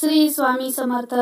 श्री स्वामी समर्थ.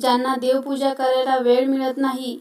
ज्यांना देवपूजा करायला वेळ मिळत नाही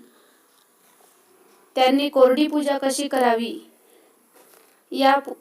त्यांनी कोरडी पूजा कशी करावी? या पू-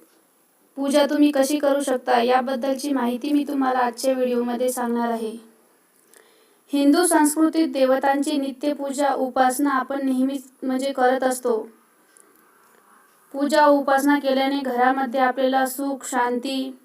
पूजा तुम्ही कशी करू शकता याबद्दलची माहिती मी तुम्हाला आजच्या व्हिडिओमध्ये सांगणार आहे. हिंदू संस्कृतीत देवतांची नित्यपूजा उपासना आपण नेहमीच म्हणजे करत असतो. पूजा उपासना केल्याने घरामध्ये आपल्याला सुख शांती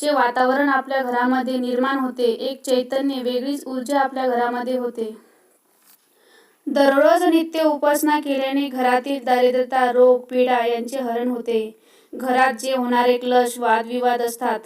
चे वातावरण आपल्या घरामध्ये निर्माण होते. एक चैतन्य वेगळीच ऊर्जा आपल्या घरामध्ये होते. दररोज नित्य उपासना केल्याने घरातील दारिद्रता रोग पीडा यांचे हरण होते. घरात जे होणारे क्लश वादविवाद असतात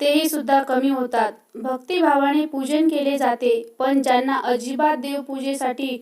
तेही सुद्धा कमी होतात. भक्तिभावाने पूजन केले जाते पण ज्यांना अजिबात देवपूजेसाठी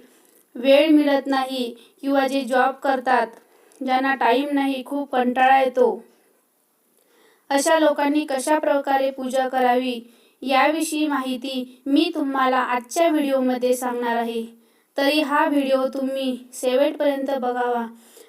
वेळ मिळत नाही किंवा जे जॉब करतात ज्यांना टाईम नाही खूप कंटाळा येतो. अशा लोकांनी कशा प्रकारे पूजा करावी याविषयी माहिती मी तुम्हाला आजच्या व्हिडिओमध्ये सांगणार आहे. तरी हा व्हिडिओ तुम्ही शेवटपर्यंत बघावा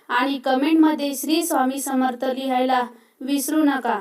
आणि कमेंटमध्ये श्री स्वामी समर्थ लिहायला विसरू नका.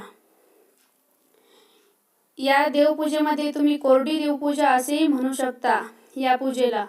या देवपूजेमध्ये तुम्ही कोरडी देवपूजा असेही म्हणू शकता या पूजेला.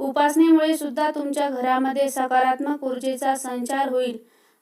उपासनेमुळे सुद्धा तुमच्या घरामध्ये सकारात्मक ऊर्जेचा संचार होईल.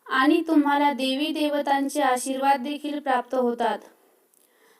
आणि तुम्हाला देवी देवतांचे आशीर्वाद देखील प्राप्त होतात.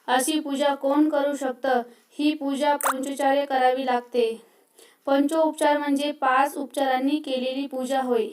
अशी पूजा कोण करू शकतं? ही पूजा पंचोच्चार्य करावी लागते. पंचोपचार म्हणजे पाच उपचारांनी केलेली पूजा होय.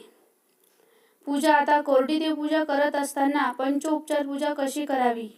पूजा आता कोरडी देवपूजा करत असताना पंचोपचार पूजा कशी करावी?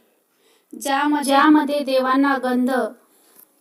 ज्यामध्ये ज्यामध्ये देवांना गंध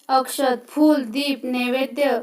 अक्षत फूल दीप नैवेद्य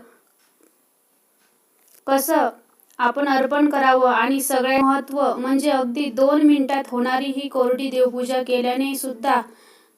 कसं आपण अर्पण करावं आणि सगळे महत्त्व म्हणजे अगदी दोन मिनिटात होणारी ही कोरडी देवपूजा केल्याने सुद्धा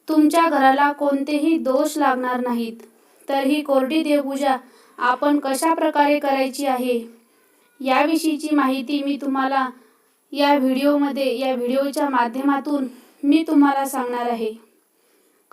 तुमच्या घराला कोणतेही दोष लागणार नाहीत. तर ही कोरडी देवपूजा आपण कशा प्रकारे करायची आहे याविषयीची माहिती मी तुम्हाला या व्हिडिओमध्ये या व्हिडिओच्या माध्यमातून मी तुम्हाला सांगणार आहे.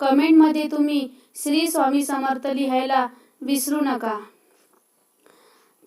कमेंटमध्ये तुम्ही श्री स्वामी समर्थ लिहायला विसरू नका.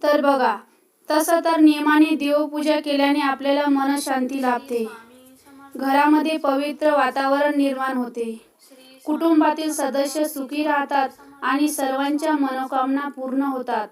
तर बघा तसं तर नियमाने देवपूजा केल्याने आपल्याला मनशांती लाभते. घरामध्ये पवित्र वातावरण निर्माण होते. कुटुंबातील सदस्य सुखी राहतात आणि सर्वांच्या मनोकामना पूर्ण होतात.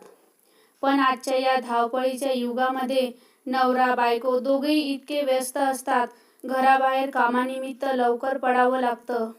पण आजच्या या धावपळीच्या युगामध्ये नवरा बायको दोघेही इतके व्यस्त असतात. घराबाहेर कामानिमित्त लवकर पडावं लागतं.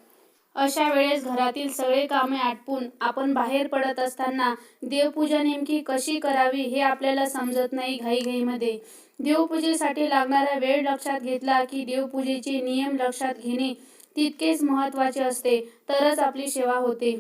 अशा वेळेस घरातील सगळे कामे आटपून आपण बाहेर पडत असताना देवपूजा नेमकी कशी करावी हे आपल्याला समजत नाही घाईघाईमध्ये. देवपूजेसाठी लागणारा वेळ लक्षात घेतला की देवपूजेचे नियम लक्षात घेणे तितकेच महत्त्वाचे असते तरच आपली सेवा होते.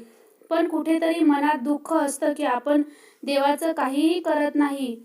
पण कुठेतरी मनात दुःख असतं की आपण देवाचं काहीही करत नाही.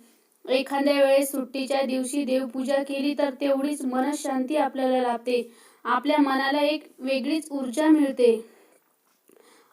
एखाद्या वेळेस सुट्टीच्या दिवशी देवपूजा केली तर तेवढीच मनशांती आपल्याला लाभते. आपल्या मनाला एक वेगळीच ऊर्जा मिळते.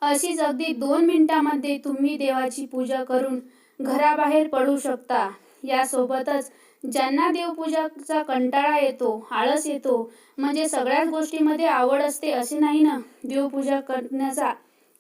अशीच अगदी दोन मिनिटांमध्ये तुम्ही देवाची पूजा करून घराबाहेर पडू शकता. यासोबतच ज्यांना देवपूजाचा कंटाळा येतो आळस येतो म्हणजे सगळ्याच गोष्टीमध्ये आवड असते असे नाही ना? देवपूजा करण्याचा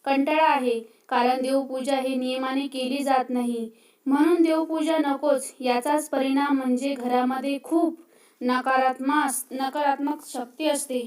कंटाळा आहे कारण देवपूजा हे नियमाने केली जात नाही. म्हणून देवपूजा नकोच याचाच परिणाम म्हणजे घरामध्ये खूप नकारात्मक नकारात्मक शक्ती असते.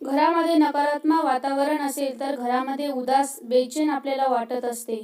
घरामध्ये नकारात्मक वातावरण असेल तर घरामध्ये उदास बेचैन आपल्याला वाटत असते.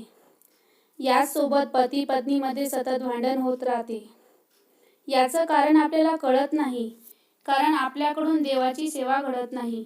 याचसोबत पती पत्नीमध्ये सतत भांडण होत राहते. याचं कारण आपल्याला कळत नाही. कारण आपल्याकडून देवाची सेवा घडत नाही.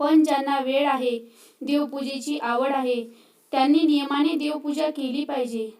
पण ज्यांना वेळ आहे देवपूजेची आवड आहे त्यांनी नियमाने देवपूजा केली पाहिजे.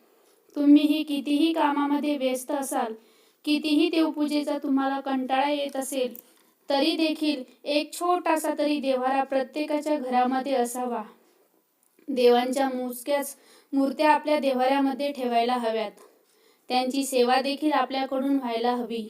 तुम्हीही कितीही कामामध्ये व्यस्त असाल कितीही देवपूजेचा तुम्हाला कंटाळा येत असेल तरी देखील एक छोटासा तरी देवारा प्रत्येकाच्या घरामध्ये असावा. देवांच्या मोजक्याच मूर्त्या आपल्या देवाऱ्यामध्ये ठेवायला हव्यात. त्यांची सेवा देखील आपल्याकडून व्हायला हवी.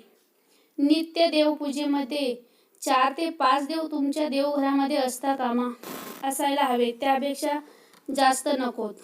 नित्य देवपूजेमध्ये चार ते पाच देव तुमच्या देवघरामध्ये असता कामा असायला हवे. त्यापेक्षा जास्त नकोत.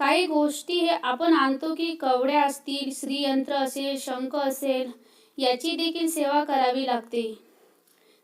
काही गोष्टी हे आपण आणतो की कवड्या असतील श्रीयंत्र असेल शंख असेल याची देखील सेवा करावी लागते.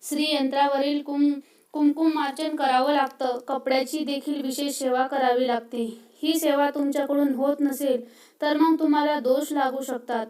श्रीयंत्रावरील कुम कुंकुमार्चन करावं लागतं. कपड्याची देखील विशेष सेवा करावी लागते. ही सेवा तुमच्याकडून होत नसेल तर मग तुम्हाला दोष लागू शकतात.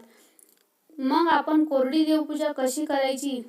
मग आपण कोरडी देवपूजा कशी करायची?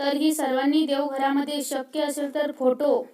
तर ही सर्वांनी देवघरामध्ये शक्य असेल तर फोटो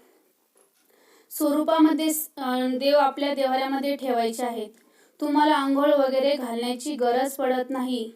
स्वरूपामध्ये देव आपल्या देवाऱ्यामध्ये ठेवायचे आहेत. तुम्हाला आंघोळ वगैरे घालण्याची गरज पडत नाही.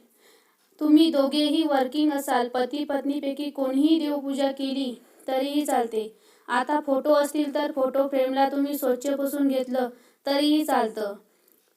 तुम्ही दोघेही वर्किंग असाल पती पत्नीपैकी कोणीही देवपूजा केली तरीही चालते. आता फोटो असतील तर फोटो फ्रेमला तुम्ही स्वच्छ पुसून घेतलं तरीही चालतं.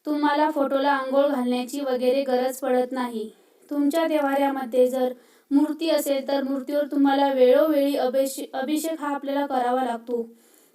तुम्हाला फोटोला आंघोळ घालण्याची वगैरे गरज पडत नाही. तुमच्या देवाऱ्यामध्ये जर मूर्ती असेल तर मूर्तीवर तुम्हाला वेळोवेळी अभिषेक अभिषेक हा आपल्याला करावा लागतो.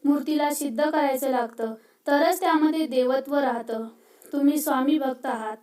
मूर्तीला सिद्ध करायचं लागतं. तरच त्यामध्ये देवत्व राहतं. तुम्ही स्वामी भक्त आहात.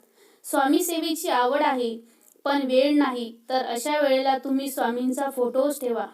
स्वामी सेवेची आवड आहे पण वेळ नाही तर अशा वेळेला तुम्ही स्वामींचा फोटोज ठेवा.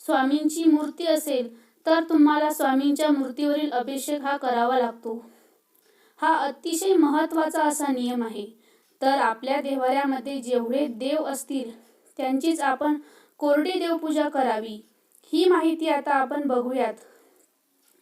स्वामींची मूर्ती असेल तर तुम्हाला स्वामींच्या मूर्तीवरील अभिषेक हा करावा लागतो. हा अतिशय महत्त्वाचा असा नियम आहे. तर आपल्या देवाऱ्यामध्ये जेवढे देव असतील त्यांचीच आपण कोरडी देवपूजा करावी. ही माहिती आता आपण बघूयात.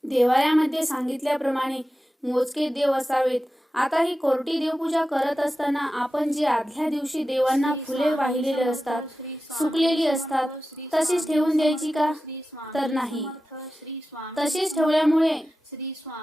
देवाऱ्यामध्ये सांगितल्याप्रमाणे मोजके देव असावेत. आता ही कोरटी देवपूजा करत असताना आपण जे आदल्या दिवशी देवांना फुले वाहिलेले असतात सुकलेली असतात तशीच ठेवून द्यायची का? तर नाही. तशीच ठेवल्यामुळे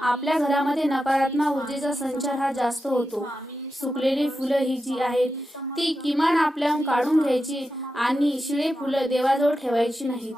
आपल्या घरामध्ये नकारात्मक ऊर्जेचा संचार हा जास्त होतो. सुकलेली फुलं ही जी आहेत ती किमान आपल्या काढून घ्यायची आणि शिळे फुलं देवाजवळ ठेवायची नाहीत.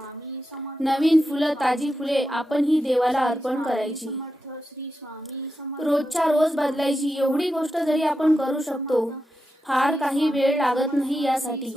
नवीन फुलं ताजी फुले आपण ही देवाला अर्पण करायची. रोजच्या रोज बदलायची एवढी गोष्ट जरी आपण करू शकतो फार काही वेळ लागत नाही यासाठी.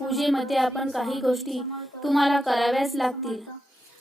पूजेमध्ये आपण काही गोष्टी तुम्हाला कराव्याच लागतील.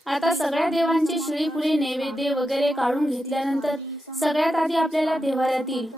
आता सगळ्या देवांची शिळी फुले नैवेद्य वगैरे काढून घेतल्यानंतर सगळ्यात आधी आपल्याला देवाऱ्यातील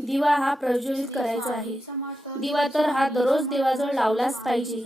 दिवा हा प्रज्वलित करायचा आहे. दिवा तर हा दररोज देवाजवळ लावलाच पाहिजे.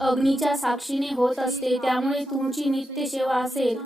अग्नीच्या साक्षीने होत असते त्यामुळे तुमची नित्य सेवा असेल.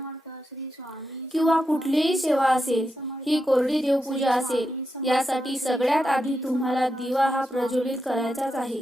किंवा कुठलीही सेवा असेल ही कोरडी देवपूजा असेल यासाठी सगळ्यात आधी तुम्हाला दिवा हा प्रज्वलित करायचाच आहे.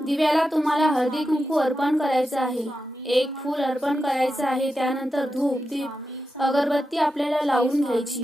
दिव्याला तुम्हाला हळदी कुंकू अर्पण करायचं आहे. एक फूल अर्पण करायचं आहे त्यानंतर धूप दीप अगरबत्ती आपल्याला लावून घ्यायची.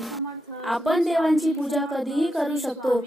आपण देवांची पूजा कधीही करू शकतो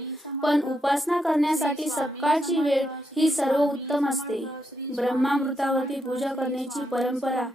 पण उपासना करण्यासाठी सकाळची वेळ ही सर्व उत्तम असते. ब्रह्मामृतावरती पूजा करण्याची परंपरा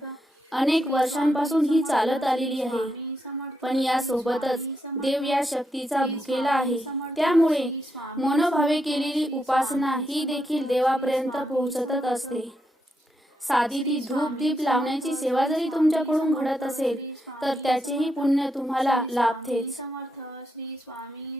अनेक वर्षांपासून ही चालत आलेली आहे. पण यासोबतच देव या शक्तीचा भुकेला आहे. त्यामुळे मनोभावे केलेली उपासना ही देखील देवापर्यंत पोहोचतच असते. साधी ती धूप दीप लावण्याची सेवा जरी तुमच्याकडून घडत असेल तर त्याचेही पुण्य तुम्हाला लाभतेच.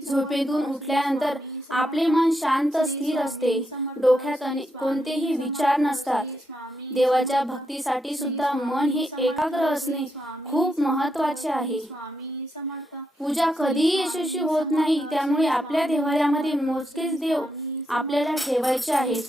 झोपेतून उठल्यानंतर आपले मन शांत स्थिर असते. डोक्यात कोणतेही विचार नसतात. देवाच्या भक्तीसाठी सुद्धा मन हे एकाग्र असणे खूप महत्त्वाचे आहे. पूजा कधीही यशस्वी होत नाही त्यामुळे आपल्या देवाऱ्यामध्ये मोजकेच देव आपल्याला ठेवायचे आहेत.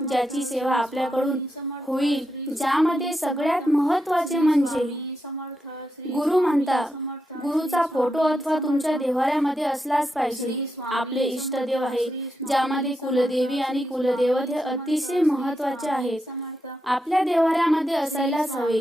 ज्याची सेवा आपल्याकडून होईल ज्यामध्ये सगळ्यात महत्त्वाचे म्हणजे गुरु म्हणता गुरुचा फोटो अथवा तुमच्या देवाऱ्यामध्ये असलाच पाहिजे. आपले इष्टदेव आहे ज्यामध्ये कुलदेवी आणि कुलदेवत हे अतिशय महत्त्वाचे आहेत. आपल्या देवाऱ्यामध्ये असायलाच हवे.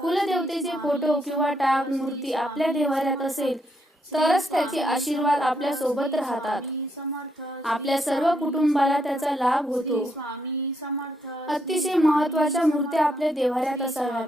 कुलदेवतेचे फोटो किंवा टाक मूर्ती आपल्या देवाऱ्यात असेल तरच त्याचे आशीर्वाद आपल्यासोबत राहतात. आपल्या सर्व कुटुंबाला त्याचा लाभ होतो. अतिशय महत्त्वाच्या मूर्त्या आपल्या देवाऱ्यात असाव्यात.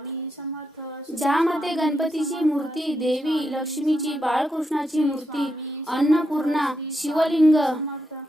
ज्यामध्ये गणपतीची मूर्ती देवी लक्ष्मीची बाळकृष्णाची मूर्ती अन्नपूर्णा शिवलिंग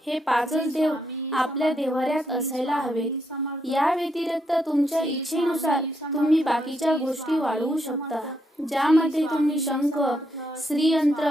हे पाचच देव आपल्या देवाऱ्यात असायला हवेत. या व्यतिरिक्त तुमच्या इच्छेनुसार तुम्ही बाकीच्या गोष्टी वाढवू शकता. ज्यामध्ये तुम्ही शंख श्रीयंत्र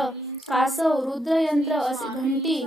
कासव रुद्रयंत्र असे घंटी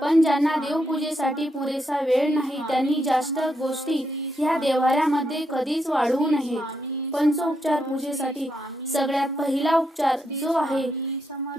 पण ज्यांना देवपूजेसाठी पुरेसा वेळ नाही त्यांनी जास्त गोष्टी ह्या देवाऱ्यामध्ये कधीच वाढवू नयेत. पंचोपचार पूजेसाठी सगळ्यात पहिला उपचार जो आहे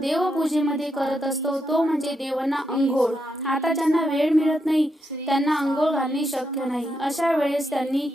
देवपूजेमध्ये करत असतो. तो म्हणजे देवांना अंघोळ. आता ज्यांना वेळ मिळत नाही त्यांना अंघोळ घालणे शक्य नाही. अशा वेळेस त्यांनी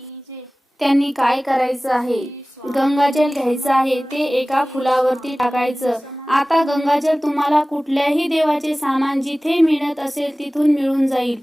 त्यांनी काय करायचं आहे? गंगाजल घ्यायचं आहे. ते एका फुलावरती टाकायचं. आता गंगाजल तुम्हाला कुठल्याही देवाचे सामान जिथे मिळत असेल तिथून मिळून जाईल.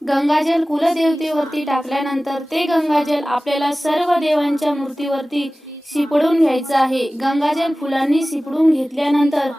गंगाजल कुलदेवतेवरती टाकल्यानंतर ते गंगाजल आपल्याला सर्व देवांच्या मूर्तीवरती शिपडून घ्यायचं आहे. गंगाजल फुलांनी शिपडून घेतल्यानंतर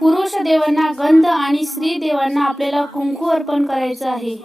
पुरुष देवांना गंध आणि स्त्री देवांना आपल्याला कुंकू अर्पण करायचं आहे.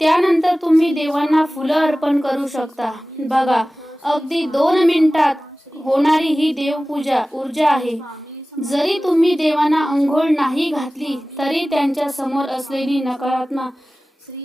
त्यानंतर तुम्ही देवांना फुलं अर्पण करू शकता. बघा अगदी दोन मिनिटात होणारी ही देवपूजा ऊर्जा आहे. जरी तुम्ही देवांना अंघोळ नाही घातली तरी त्यांच्यासमोर असलेली नकारात्मक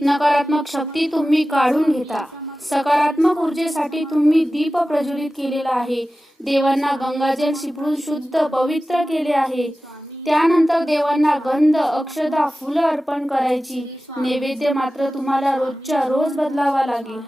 नकारात्मक शक्ती तुम्ही काढून घेता. सकारात्मक ऊर्जेसाठी तुम्ही दीप प्रज्वलित केलेला आहे. देवांना गंगाजल शिपडून शुद्ध पवित्र केले आहे. त्यानंतर देवांना गंध अक्षदा फुलं अर्पण करायची. नैवेद्य मात्र तुम्हाला रोजच्या रोज बदलावा लागेल.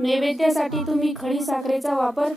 नैवेद्यासाठी तुम्ही खडी साखरेचा वापर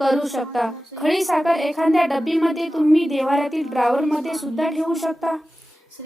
करू शकता. खडी साखर एखाद्या डब्बीमध्ये तुम्ही देवाऱ्यातील ड्रावरमध्ये सुद्धा ठेवू शकता.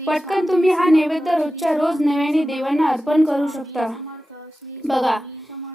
पटकन तुम्ही हा नैवेद्य रोजच्या रोज नव्याने देवांना अर्पण करू शकता. बघा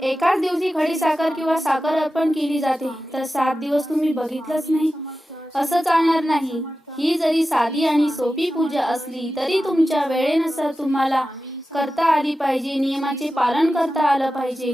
एकाच दिवशी खडी साखर किंवा साखर अर्पण केली जाते तर सात दिवस तुम्ही बघितलंच नाही. असं चालणार नाही. ही जरी साधी आणि सोपी पूजा असली तरी तुमच्या वेळेनुसार तुम्हाला करता आली पाहिजे नियमाचे पालन करता आलं पाहिजे.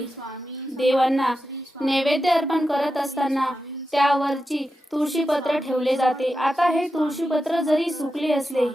देवांना नैवेद्य अर्पण करत असताना त्यावरची तुळशीपत्र ठेवले जाते. आता हे तुळशीपत्र जरी सुकले असले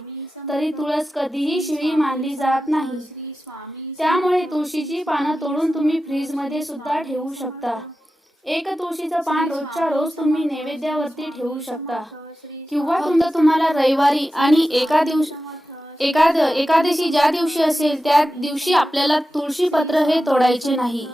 तरी तुळस कधीही शिळी मानली जात नाही. त्यामुळे तुळशीची पानं तोडून तुम्ही फ्रीजमध्ये सुद्धा ठेवू शकता. एक तुळशीचं पान रोजच्या रोज तुम्ही नैवेद्यावरती ठेवू शकता. किंवा तुमचं तुम्हाला रविवारी आणि एका दिवशी एकाद एकादशी ज्या दिवशी असेल त्या दिवशी आपल्याला तुळशीपत्र हे तोडायचे नाही.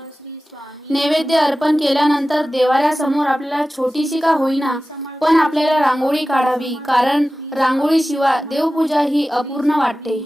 नैवेद्य अर्पण केल्यानंतर देवाऱ्यासमोर आपल्याला छोटीशी का होईना पण आपल्याला रांगोळी काढावी कारण रांगोळीशिवाय देवपूजा ही अपूर्ण वाटते.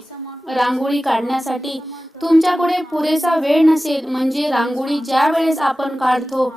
रांगोळी काढण्यासाठी तुमच्याकडे पुरेसा वेळ नसेल म्हणजे रांगोळी ज्या वेळेस आपण काढतो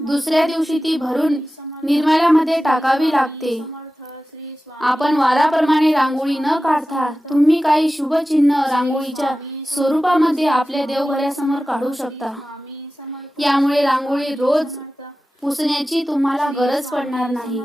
दुसऱ्या दिवशी ती भरून निर्मल्यामध्ये टाकावी लागते. आपण वाराप्रमाणे रांगोळी न काढता तुम्ही काही शुभचिन्ह रांगोळीच्या स्वरूपामध्ये आपल्या देवघरासमोर काढू शकता. यामुळे रांगोळी रोज पुसण्याची तुम्हाला गरज पडणार नाही.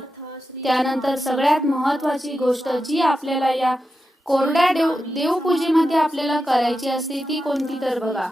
त्यानंतर सगळ्यात महत्वाची गोष्ट जी आपल्याला या कोरड्या देव देवपूजेमध्ये आपल्याला करायची असते ती कोणती तर बघा.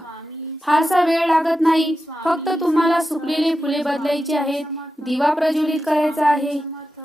फारसा वेळ लागत नाही. फक्त तुम्हाला सुकलेली फुले बदलायची आहेत. दिवा प्रज्वलित करायचा आहे.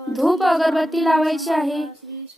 धूप अगरबत्ती लावायची आहे.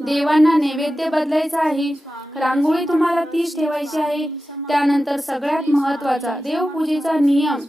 देवांना नैवेद्य बदलायचा आहे. रांगोळी तुम्हाला तीच ठेवायची आहे. त्यानंतर सगळ्यात महत्त्वाचा देवपूजेचा नियम.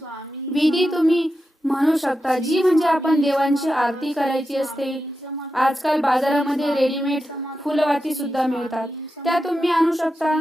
विधी तुम्ही म्हणू शकता जी म्हणजे आपण देवांची आरती करायची असते. आजकाल बाजारामध्ये रेडीमेड फुलवाती सुद्धा मिळतात. त्या तुम्ही आणू शकता.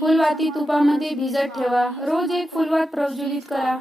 फुलवाती तुपामध्ये भिजत ठेवा. रोज एक फुलवात प्रज्वलित करा.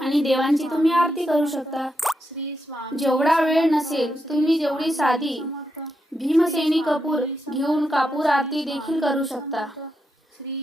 आणि देवांची तुम्ही आरती करू शकता. जेवढा वेळ नसेल तुम्ही जेवढी साधी भीमसेनी कपूर घेऊन कापूर आरती देखील करू शकता.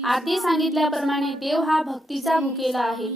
आधी सांगितल्याप्रमाणे देव हा भक्तीचा भुकेला आहे.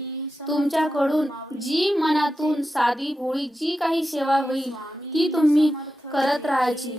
तुमच्याकडून जी मनातून साधी होळी जी काही सेवा होईल ती तुम्ही करत राहायची.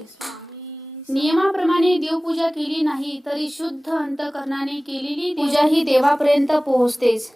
नियमाप्रमाणे देवपूजा केली नाही तरी शुद्ध अंतकरणाने केलेली पूजा ही देवापर्यंत पोहोचतेच.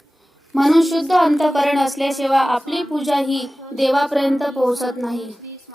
म्हणून शुद्ध अंतकरण असल्याशिवाय आपली पूजा ही देवापर्यंत पोहोचत नाही.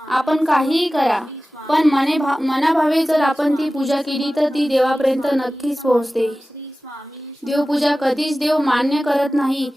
आपण काहीही करा पण मने भा मनाभावे जर आपण ती पूजा केली तर ती देवापर्यंत नक्कीच पोहोचते. देवपूजा कधीच देव मान्य करत नाही.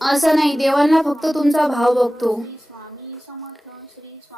असं नाही देवांना फक्त तुमचा भाव बघतो.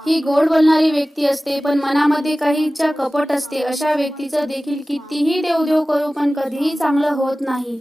ही गोड बोलणारी व्यक्ती असते पण मनामध्ये काही इच्छा कपट असते अशा व्यक्तीचं देखील कितीही देवदेव करू पण कधीही चांगलं होत नाही.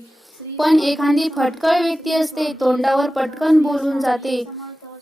पण एखादी फटकळ व्यक्ती असते तोंडावर पटकन बोलून जाते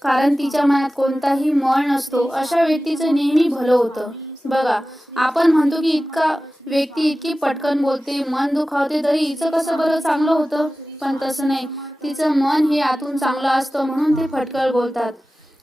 कारण तिच्या मनात कोणताही मळ नसतो अशा व्यक्तीचं नेहमी भलं होतं. बघा आपण म्हणतो की इतका व्यक्ती इतकी पटकन बोलते मन दुखावते तरी हिचं कसं बरं चांगलं होतं? पण तसं नाही. तिचं मन हे आतून चांगलं असतं म्हणून ते फटकळ बोलतात.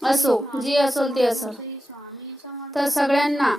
असो जे असेल ते असेल. तर सगळ्यांना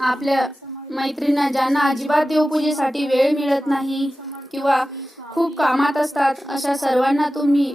आपल्या मैत्रिणींना ज्यांना अजिबात देवपूजेसाठी वेळ मिळत नाही किंवा खूप कामात असतात अशा सर्वांना तुम्ही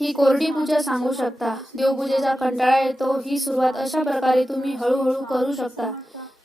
ही कोरडी पूजा सांगू शकता. देवपूजेचा कंटाळा येतो ही सुरुवात अशा प्रकारे तुम्ही हळूहळू करू शकता.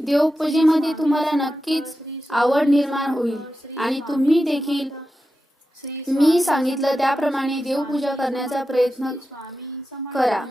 देवपूजेमध्ये तुम्हाला नक्कीच आवड निर्माण होईल आणि तुम्ही देखील मी सांगितलं त्याप्रमाणे देवपूजा करण्याचा प्रयत्न करा.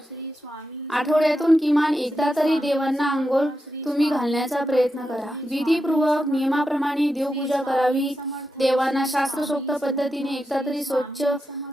आठवड्यातून किमान एकदा तरी देवांना अंघोळ तुम्ही घालण्याचा प्रयत्न करा. विधीपूर्वक नियमाप्रमाणे देवपूजा करावी. देवांना शास्त्रोक्त पद्धतीने एकदा तरी स्वच्छ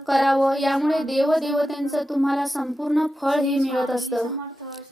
करावं. यामुळे देव देवतेंचं तुम्हाला संपूर्ण फळ हे मिळत असतं.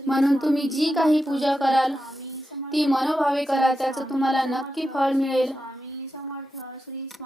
म्हणून तुम्ही जी काही पूजा कराल ती मनोभावे करा. त्याचं तुम्हाला नक्की फळ मिळेल.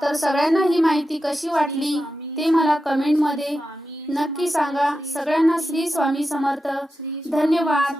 तर सगळ्यांना ही माहिती कशी वाटली ते मला कमेंटमध्ये नक्की सांगा. सगळ्यांना श्री स्वामी समर्थ. धन्यवाद.